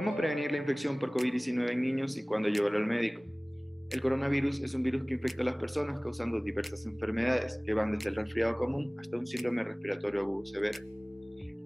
¿Cómo prevenir la infección por COVID-19 en niños y cuándo llevarlo al médico? El coronavirus es un virus que infecta a las personas causando diversas enfermedades que van desde el resfriado común hasta un síndrome respiratorio agudo severo.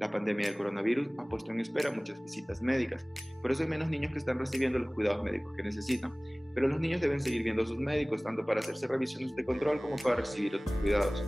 La pandemia del coronavirus ha puesto en espera muchas visitas médicas, por eso hay menos niños que están recibiendo los cuidados médicos que necesitan, pero los niños deben seguir viendo a sus médicos tanto para hacerse revisiones de control como para recibir otros cuidados.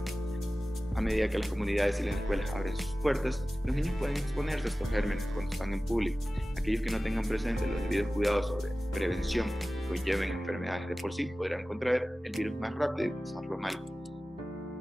A medida que las comunidades y las escuelas abren sus puertas, los niños pueden exponerse a estos gérmenes cuando están en público. Aquellos que no tengan presentes los debidos cuidados sobre prevención que lleven enfermedades de por sí podrán contraer el virus más rápido y pasarlo mal.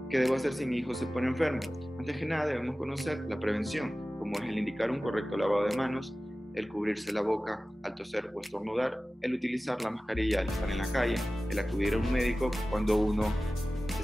¿Qué debo hacer si mi hijo se pone enfermo? Antes que nada debemos conocer la prevención, como es el indicar un correcto lavado de manos, el cubrirse la boca al toser o estornudar, el utilizar la mascarilla al estar en la calle, el acudir a un médico cuando uno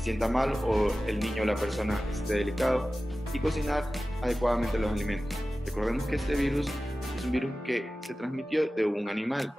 sienta mal o el niño o la persona esté delicado y cocinar adecuadamente los alimentos. Recordemos que este virus es un virus que se transmitió de un animal.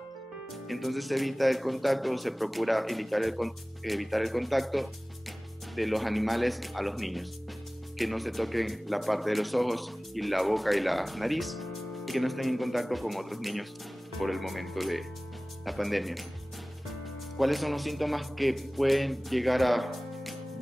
Entonces se evita el contacto, se procura evitar el, evitar el contacto de los animales a los niños. Que no se toquen la parte de los ojos y la boca y la nariz y que no estén en contacto con otros niños por el momento de la pandemia. ¿Cuáles son los síntomas que pueden llegar a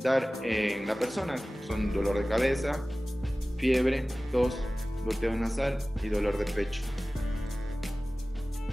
dar en la persona. Son dolor de cabeza, fiebre, tos, goteo nasal y dolor de pecho.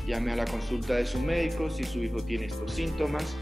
Llame a la consulta de su médico si su hijo tiene estos síntomas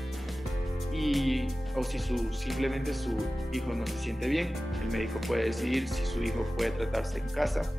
y, o si su, simplemente su hijo no se siente bien. El médico puede decidir si su hijo puede tratarse en casa,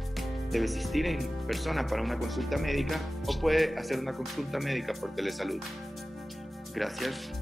debe asistir en persona para una consulta médica o puede hacer una consulta médica por telesalud. Gracias.